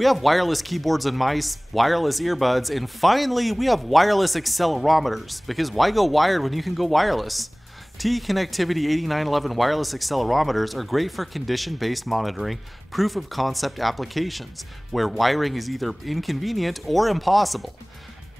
We have wireless keyboards and mice, wireless earbuds, and finally, we have wireless accelerometers, because why go wired when you can go wireless? TE Connectivity 8911 wireless accelerometers are great for condition-based monitoring, proof of concept applications, where wiring is either inconvenient or impossible.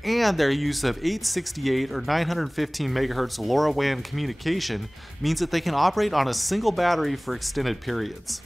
And their use of 868 or 915 MHz LoRaWAN communication means that they can operate on a single battery for extended periods.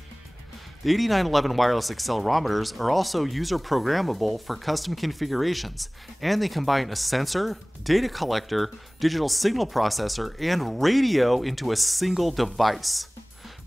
The 8911 wireless accelerometers are also user programmable for custom configurations, and they combine a sensor, data collector, digital signal processor, and radio into a single device.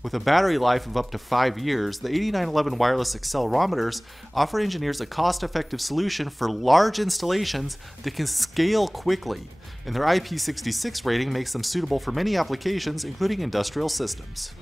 With a battery life of up to 5 years, the 8911 wireless accelerometers offer engineers a cost-effective solution for large installations that can scale quickly, and their IP66 rating makes them suitable for many applications including industrial systems.